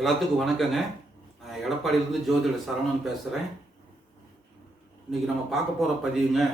எல்லாத்துக்கும் வணக்கங்க. நான் எடப்பாடியிலேருந்து ஜோதிட சரவணன் பேசுகிறேன் இன்றைக்கி நம்ம பார்க்க போகிற பதிவுங்க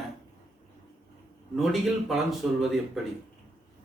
நொடியில் பலன் சொல்வது எப்படி?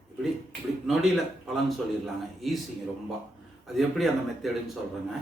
இப்படி இப்படி நொடியில் பலன் சொல்லிடலாங்க. ஈஸிங்க ரொம்ப. அது எப்படி அந்த மெத்தேடுன்னு சொல்கிறேங்க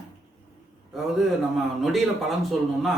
அதாவது நம்ம நொடியில் பலன் சொல்லணும்னா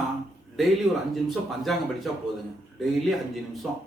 டெய்லி ஒரு அஞ்சு நிமிஷம் பஞ்சாங்கம் படித்தா போதுங்க. டெய்லி அஞ்சு நிமிஷம்.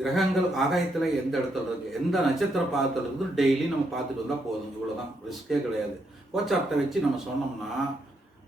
கிரகங்கள் ஆகாயத்தில் எந்த இடத்துல இருக்கு? எந்த நட்சத்திர பாதத்தில் இருந்து டெய்லி நம்ம பார்த்துட்டு வந்தால் போதும் இவ்வளோதான் ரிஸ்க்கே கிடையாது. கோச்சார்ட்டை வச்சு நம்ம சொன்னோம்னா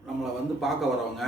நம்மளை வந்து பார்க்க வரவங்க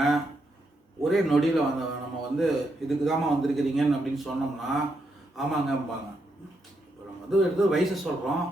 ஒரே நொடியில் வந்து நம்ம வந்து இதுக்கு தாம்மா வந்திருக்கிறீங்கன்னு அப்படின்னு சொன்னோம்னா ஆமாங்கம்பாங்க. இப்போ நம்ம வந்து எடுத்து வயசை சொல்கிறோம்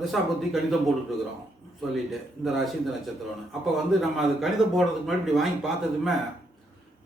திசா புத்தி கணிதம் போட்டுட்ருக்குறோம் சொல்லிட்டு இந்த ராசி இந்த நட்சத்திரம்னு. அப்போ வந்து நம்ம அது கணிதம் போடுறதுக்கு முன்னாடி இப்படி வாங்கி பார்த்ததுமே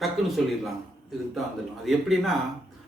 டக்குன்னு சொல்லிடலாம். இதுக்கு தான் வந்துடலாம் அது எப்படின்னா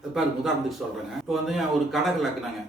அது பாருங்க உதாரணத்துக்கு சொல்கிறேங்க இப்போ வந்து ஒரு கடக லக்னங்க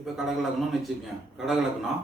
இப்போ கடக லக்னம்னு வச்சுக்கோங்க. கடக லக்னம்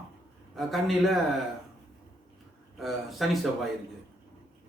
கண்ணியில் சனி செவ்வாய் இருக்குது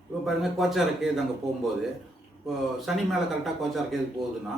இப்போ பாருங்கள் கோச்சார கேது அங்கே போகும்போது இப்போ சனி மேலே கரெக்டாக கோச்சார கேது போகுதுன்னா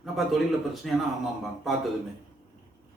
என்னப்பா தொழிலில் பிரச்சனையானா? ஆமாம்பாங்க பார்த்ததுமே.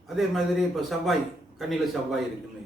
அதே மாதிரி இப்போ செவ்வாய் கண்ணியில் செவ்வாய் இருக்குன்னு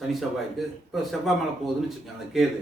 சனி செவ்வாய் இருக்குது இப்போ செவ்வாய் மேலே போகுதுன்னு வச்சுக்கோங்க அந்த கேது.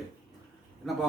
என்னப்பா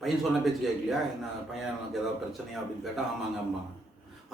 பையன் சொன்ன பேச்சு கேட்கலையா? என்ன பையன் எனக்கு ஏதாவது பிரச்சனையா அப்படின்னு கேட்டால் ஆமாங்க ஆமாங்க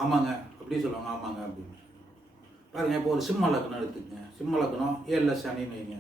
ஆமாங்க அப்படி சொல்லுவாங்க ஆமாங்க அப்படின்னு. பாருங்க இப்போ ஒரு சிம்ம லக்னம் எடுத்துக்கங்க சிம்ம லக்னம் ஏழில் சனின்னு வைங்க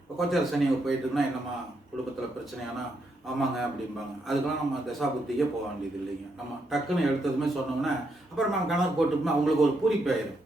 இப்போ கோச்சார சனி போயிட்டுன்னா என்னம்மா குடும்பத்தில் பிரச்சனையானா? ஆமாங்க அப்படிம்பாங்க. அதுக்கெல்லாம் நம்ம தசாபுத்திக்கே போக வேண்டியது இல்லைங்க. நம்ம டக்குன்னு எடுத்ததுமே சொன்னோம்னா அப்புறம் நம்ம கணக்கு போட்டுப்போம் அவங்களுக்கு ஒரு பூரிப்பு ஆயிரும்.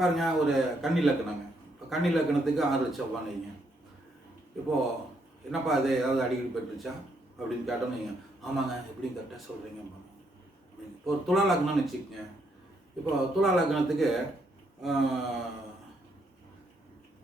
பாருங்க ஒரு கண்ணி லக்கணங்க இப்போ கன்னி லக்கணத்துக்கு ஆறு லட்சம் வைங்க இப்போது என்னப்பா அது ஏதாவது அடிக்கடி பெற்றுச்சா அப்படின்னு கேட்டோம் வைங்க. ஆமாங்க எப்படின்னு கரெக்டாக சொல்கிறீங்க இப்போ ஒரு துளா லக்னம்னு வச்சுக்கோங்க. இப்போ துளா லக்னத்துக்கு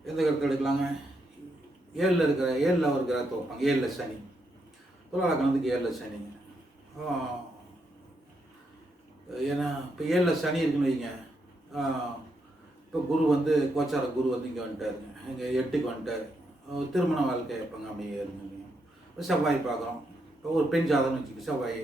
எந்த கருத்து எடுக்கலாங்க? ஏழில் இருக்கிற ஏழில் ஒரு கிரகத்தை வைப்பாங்க ஏழில் சனி. துலா லக்னத்துக்கு ஏழில் சனிங்க ஏன்னா இப்போ ஏழில் சனி இருக்குன்னு வைங்க. இப்போ குரு வந்து கோச்சார குரு வந்து இங்கே வந்துட்டாருங்க இங்கே எட்டுக்கு வந்துட்டார். திருமண வாழ்க்கை எப்போங்க அப்படியே இருந்தீங்க இப்போ செவ்வாய் பார்க்குறோம். இப்போ ஒரு பெண் ஜாதகம்னு வச்சுக்கோங்க செவ்வாய்.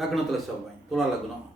லக்னத்தில் செவ்வாய் துலா லக்னம்.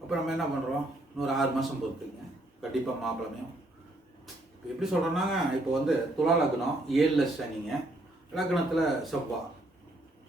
அப்புறம் நம்ம என்ன பண்ணுறோம் இன்னொரு ஆறு மாதம் பொறுத்துங்க. கண்டிப்பாக மாப்பிளமையும். இப்போ எப்படி சொல்கிறோன்னாங்க இப்போ வந்து துலா லக்னம் ஏழில் சனிங்க லக்னத்தில் செவ்வா.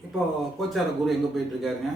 இப்போ கோச்சார குரு எங்கே போயிட்டுருக்காருங்க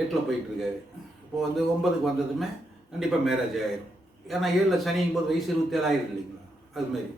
எட்டில் போயிட்டுருக்காரு இப்போ வந்து ஒன்பதுக்கு வந்ததுமே கண்டிப்பாக மேரேஜ் ஆயிரும். ஏன்னா ஏழில் சனிங்கும் போது வயசு இருபத்தேழாயிரம் இல்லைங்களா? அதுமாரி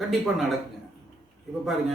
கண்டிப்பாக நடக்குங்க. இப்போ பாருங்க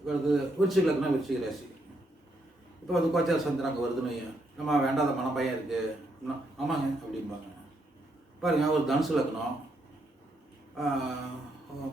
இப்போ விருச்சிக லக்னம் விருச்சிக ராசி. இப்போ வந்து கோச்சார சந்திரன் அங்கே வருதுன்னு நம்ம வேண்டாத மனப்பையன் இருக்குது ஆமாங்க அப்படிம்பாங்க. பாருங்க ஒரு தனுசு லக்னம்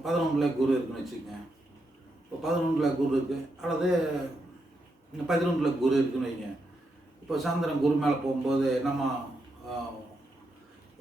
பதினொன்றில் குரு இருக்குன்னு வச்சுக்கோங்க. இப்போ பதினொன்றில் குரு இருக்குது அல்லது பதினொன்றில் குரு இருக்குன்னு வைங்க. இப்போ சந்திரன் குரு மேலே போகும்போது நம்ம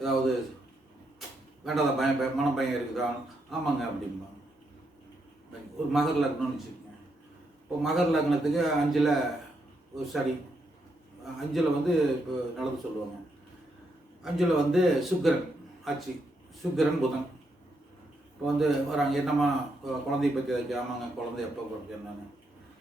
ஏதாவது வேண்டாத பயம் பயம் மன பயம் இருக்குதா? ஆமாங்க அப்படிம்பாங்க ஒரு மகர் லக்னம்னு வச்சுக்கோங்க. இப்போ மகர் லக்னத்துக்கு அஞ்சில் ஒரு சரி அஞ்சில் வந்து இப்போ நடந்து சொல்லுவாங்க. அஞ்சில் வந்து சுக்கரன் ஆட்சி. சுக்கரன் புதன். இப்போ வந்து வராங்க. என்னம்மா குழந்தைய பற்றி ஏதாச்சும் ஆமாங்க குழந்தை எப்போ பிறகு என்னன்னு.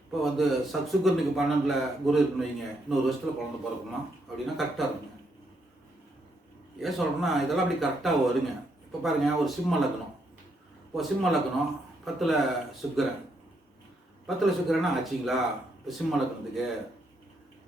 இப்போ வந்து சக் சுக்கரனுக்கு பன்னெண்டில் குரு இருக்குன்னு வைங்க. இன்னொரு வருஷத்தில் குழந்தை பிறக்குமா? அப்படின்னா கரெக்டாக இருக்குங்க. ஏன் சொல்கிறேன்னா இதெல்லாம் அப்படி கரெக்டாக வருங்க. இப்போ பாருங்கள் ஒரு சிம்ம லக்னம். இப்போ சிம்ம லக்னம் பத்தில் சுக்கரன். பத்தில் சுக்கிரனா ஆச்சுங்களா இப்போ சிம்ம லக்னத்துக்கு.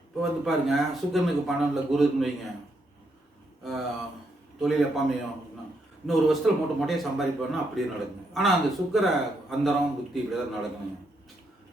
இப்போ வந்து பாருங்கள் சுக்கரனுக்கு பன்னெண்டில் குரு இருக்குன்னு வைங்க. தொழில் எப்பாமையும் அப்படின்னா இன்னொரு வருஷத்தில் மூட்டை மூட்டையை சம்பாதிப்போம்னா அப்படியே நடக்கும் ஆனால் அந்த சுக்கர அந்தரம் புத்தி இப்படி தான் நடக்கணுங்க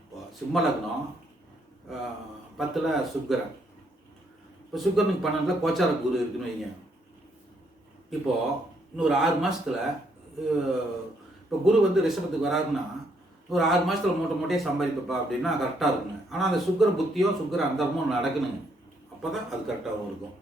இப்போ சிம்ம லக்னம் பத்தில் சுக்கரன். இப்போ சுக்கரனுக்கு பன்னெண்டில் கோச்சார குரு இருக்குன்னு வைங்க. இப்போது இன்னொரு ஆறு மாதத்தில் இப்போ குரு வந்து ரிஷபத்துக்கு வராருன்னா ஒரு ஆறு மாதத்தில் மூட்டை மூட்டையை சம்பாதிப்பப்பா அப்படின்னா கரெக்டாக இருக்குங்க. ஆனால் அந்த சுக்கர புத்தியோ சுக்கர அந்தரமோ நடக்கணுங்க அப்போ தான் அது கரெக்டாகவும் இருக்கும்.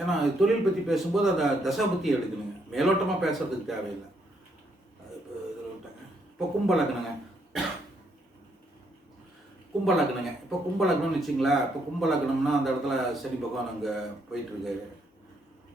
ஏன்னா தொழில் பற்றி பேசும்போது அதை தசை பற்றி எடுக்கணுங்க. மேலோட்டமாக பேசுறதுக்கு தேவையில்லை. அது இப்போ இதில் விட்டாங்க. இப்போ கும்ப லக்னங்க. இப்போ கும்ப வச்சிங்களேன் இப்போ அந்த இடத்துல சனி பகவான் அங்கே போயிட்டுருக்காரு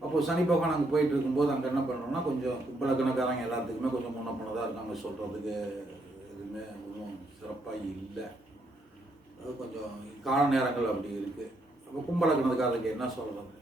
அப்போது சனி பகவான் அங்கே போயிட்டு இருக்கும்போது அங்கே என்ன பண்ணுறோம்னா கொஞ்சம் கும்பலக்கணக்காரங்க எல்லாத்துக்குமே கொஞ்சம் முன்ன போனதாக இருக்காங்க சொல்கிறதுக்கு எதுவுமே ஒன்றும் சிறப்பாக இல்லை. அது கொஞ்சம் கால நேரங்கள் அப்படி இருக்குது அப்போ கும்ப என்ன சொல்கிறது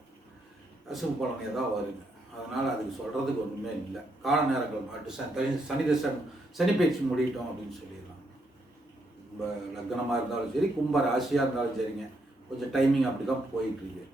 அசுப பழம் தான் வருங்க அதனால் அதுக்கு சொல்கிறதுக்கு ஒன்றுமே இல்லை. கால நேரங்கள் மாட்டு சனி சனி தசை சனி பயிற்சி முடியட்டும் அப்படின்னு சொல்லிடலாம். ரொம்ப லக்னமாக இருந்தாலும் சரி கும்ப ராசியாக இருந்தாலும் சரிங்க. கொஞ்சம் டைமிங் அப்படி தான் போயிட்டுருக்கு.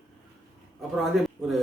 அப்புறம் அதே ஒரு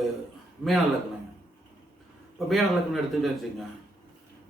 மீன லக்னங்க இப்போ மீன லக்னம் எடுத்துக்கிட்டே வச்சுக்கோங்க.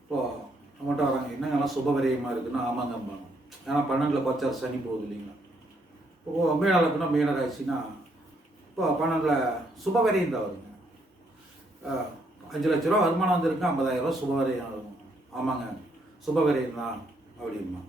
இப்போது நம்மகிட்ட வராங்க என்னங்கெல்லாம் சுபவரியமாக இருக்குன்னா ஆமாங்கம்பாங்க ஏன்னா பன்னெண்டில் பச்சார் சனி போகுது இல்லைங்களா? இப்போ மீன லக்னம் மீன ராசினா இப்போ பன்னெண்டில் சுபவரியம் தான் வருங்க. அஞ்சு லட்ச ரூபா வருமானம் வந்திருக்கு ஐம்பதாயிரம் ரூபா சுபவரையும் ஆகும் ஆமாங்க. சுபவரையும் தான் அப்படிமா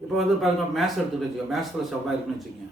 இப்போ வந்து பாருங்க மேத்ஸ் எடுத்துக்கிட்டு வச்சுக்கோ மேத்ஸில் செவ்வாய் இருக்குன்னு வச்சுக்கோங்க.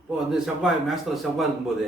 இப்போ வந்து செவ்வாய் மேத்ஸில் செவ்வாய் இருக்கும்போது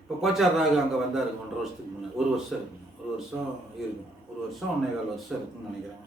இப்போ கோச்சார் ராகு அங்கே வந்தாருங்க ஒன்றரை வருஷத்துக்கு முன்னாடி ஒரு வருஷம் இருக்கும் ஒரு வருஷம் இருக்கும். ஒரு வருஷம் ஒன்றே கால் வருஷம் இருக்குன்னு நினைக்கிறேன்.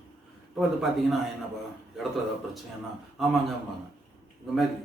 இப்போ வந்து பார்த்தீங்கன்னா என்னப்பா இடத்துல ஏதாவது பிரச்சனைனா ஆமாங்க ஆமாங்க. இந்த மாதிரி.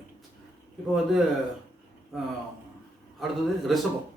இப்போ வந்து அடுத்தது ரிஷபம்.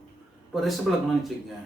இப்போ ரிஷப லக்னம்னு வச்சுக்கோங்க.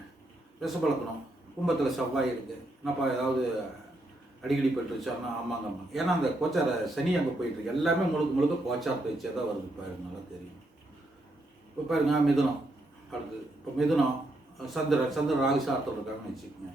ரிஷப லக்னம் கும்பத்தில் செவ்வாய் இருக்குது என்னப்பா ஏதாவது அடிக்கடி போயிட்டுருச்சாருன்னா ஆமாங்க ஆமாங்க. ஏன்னா அந்த கோச்சார சனி அங்கே போயிட்டுருக்கு எல்லாமே முழுக்க முழுக்க கோச்சார் பயிற்சியாக தான் வருது. பாருங்க நல்லா தெரியும். இப்போ பாருங்க மிதுனம் அடுத்தது இப்போ மிதுனம் சந்திரன் சந்திரன் ராகு சார்த்தோடு இருக்காங்கன்னு வச்சுக்கோங்க.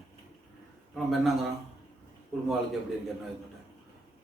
நம்ம என்னங்கிறோம் குடும்ப வாழ்க்கை எப்படி இருக்கு என்ன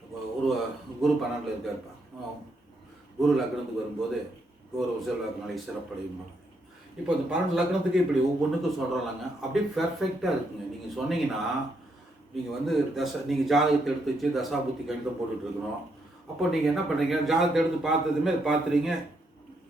இப்போ ஒரு குரு பன்னெண்டில் இருக்காருப்பா. குரு லக்னத்துக்கு வரும்போது ஒரு செல்வாக்கு நாளைக்கு சிறப்படையுமா? இப்போ இந்த பன்னெண்டு லக்னத்துக்கு இப்படி ஒவ்வொன்றுக்கும் சொல்கிறோம்லாங்க அப்படியே பெர்ஃபெக்டாக இருக்குங்க. நீங்கள் சொன்னீங்கன்னா நீங்கள் வந்து தசை நீங்கள் ஜாதகத்தை எடுத்து வச்சு தசா புத்தி கணிதம் போட்டுட்டு அப்போ நீங்கள் என்ன பண்ணுறீங்க ஜாதகத்தை எடுத்து பார்த்ததுமே பார்த்துறீங்க.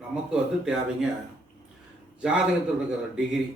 நமக்கு வந்து தேவைங்க. ஜாதகத்தில் இருக்கிற டிகிரி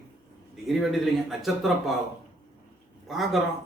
டிகிரி வேண்டியது இல்லைங்க. நட்சத்திர பாவம். பார்க்குறோம்.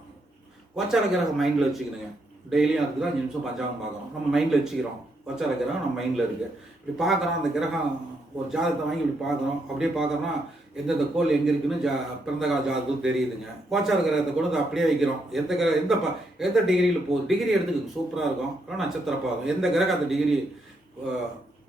கோச்சார கிரகம் மைண்டில் வச்சுக்கணுங்க. டெய்லியும் அதுக்கு தான் அஞ்சு நிமிஷம் பஞ்சாங்கம் பார்க்குறோம். நம்ம மைண்டில் வச்சுக்கிறோம். வச்சார கிரகம் நம்ம மைண்டில் இருக்குது இப்படி பார்க்குறோம் அந்த கிரகம் ஒரு ஜாதகத்தை வாங்கி இப்படி பார்க்குறோம் அப்படியே பார்க்குறோம்னா எந்தெந்த கோள் எங்கே இருக்குன்னு ஜா பிறந்த கால ஜாதகம் தெரியுதுங்க. கோச்சார கிரகத்தை கொண்டு வந்து அப்படியே வைக்கிறோம். எந்த கிரக எந்த ப எந்த டிகிரியில் போகுது? டிகிரி எடுத்துக்கோங்க சூப்பராக இருக்கும். ஆனால் நட்சத்திர பாதம் எந்த கிரகம் அந்த டிகிரி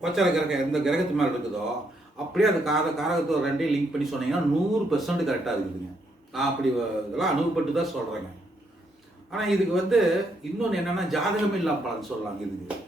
கோச்சார கிரகம் எந்த கிரகத்து மேலே இருக்குதோ அப்படியே அந்த கார காரகத்தை ரெண்டையும் லிங்க் பண்ணி சொன்னீங்கன்னா நூறு பெர்சன்ட் கரெக்டாக இருக்குதுங்க. நான் அப்படி இதெல்லாம் அனுபவப்பட்டு தான் சொல்கிறேங்க ஆனால் இதுக்கு வந்து இன்னொன்று என்னென்னா ஜாதகம் இல்லாமல் பலன் சொல்லலாங்க இதுக்கு.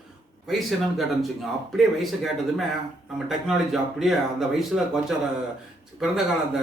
வயசு என்னன்னு கேட்டேன்னு வச்சுக்கோங்க. அப்படியே வயசை கேட்டதுமே நம்ம டெக்னாலஜி அப்படியே அந்த வயசில் கோச்சார பிறந்த கால அந்த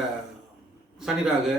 சனிராகு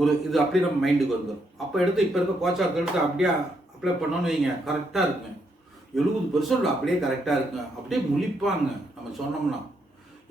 ஒரு இது அப்படியே நம்ம மைண்டுக்கு வந்துடும் அப்போ எடுத்து இப்போ இருக்க கோச்சாரத்தை எடுத்து அப்படியே அப்ளை பண்ணோன்னு வைங்க. கரெக்டாக இருக்குங்க. எழுபது பெர்சன்ட் அப்படியே கரெக்டாக இருக்குங்க. அப்படியே முழிப்பாங்க. நம்ம சொன்னோம்னா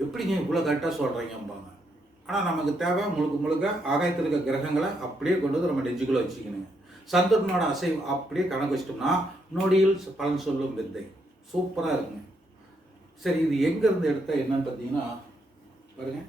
எப்படிங்க இவ்வளோ கரெக்டாக சொல்கிறீங்கம்பாங்க ஆனால் நமக்கு தேவை முழுக்க முழுக்க ஆகாயத்தில் இருக்க கிரகங்களை அப்படியே கொண்டு வந்து நம்ம நெஞ்சுக்குள்ளே வச்சுக்கணுங்க. சந்திரனோட அசைவு அப்படியே கணக்கு வச்சிட்டோம்னா நொடியில் பலன் சொல்லும் வித்தை. சூப்பராக இருக்குங்க. சரி இது எங்கேருந்து எடுத்தா என்னன்னு பார்த்தீங்கன்னா பாருங்க.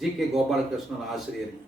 ஜி கே கோபாலகிருஷ்ணன் ஆசிரியருங்க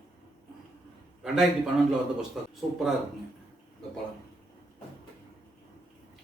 ரெண்டாயிரத்தி பன்னெண்டில் வந்த புஸ்தகம். சூப்பராக இருக்குங்க இந்த பலன்.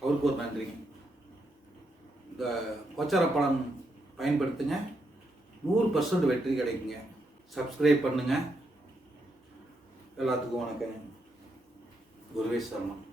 அவருக்கு ஒரு நன்றிங்க இந்த கோச்சார பலன் பயன்படுத்துங்க. நூறு பர்சன்ட் வெற்றி கிடைக்குங்க. சப்ஸ்கிரைப் பண்ணுங்க. எல்லாத்துக்கும் வணக்கங்க. குருவே சரணம்.